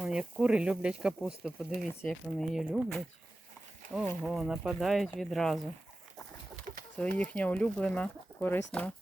Вон, як кури люблять капусту. Подивіться, як вони її люблять. Ого, нападають відразу. Це їхня улюблена корисна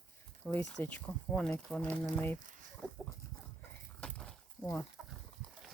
листячко. Вон як вони на неї. О.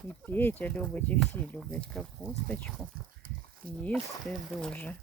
І Петя любить, і всі люблять капусточку. Їсти дуже.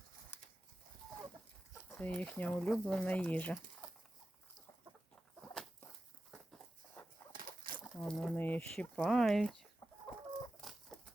Це їхня улюблена їжа. Вон вони її щипають,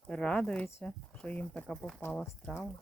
радуються, що їм така попала страва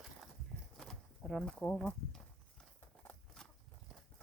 ранкова.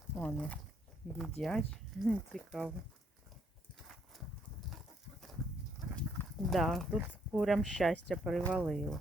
Вони їдять. Цікаво. Да, тут курям щастя привалило.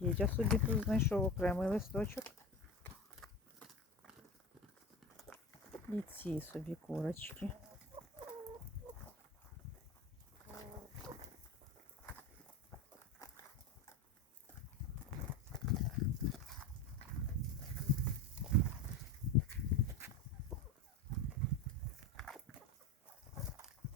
Петя собі тут знайшов окремий листочок. І ці собі курочки.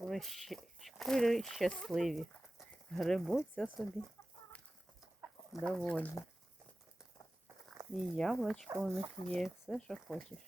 Щ- щасливі. Грибуться собі. Довольні. І яблучко у них є, все, що хочеш.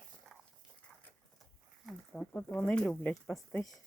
Так от вони люблять пастись.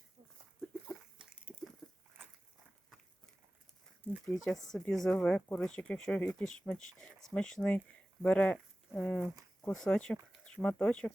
Петя собі зове курочок, якщо якийсь смач, смачний бере е, кусочок, шматочок,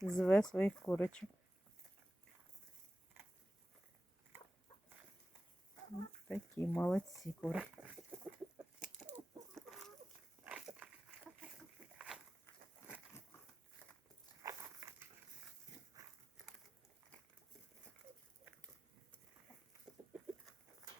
зве своїх курочок. Вот такие молодцы курки.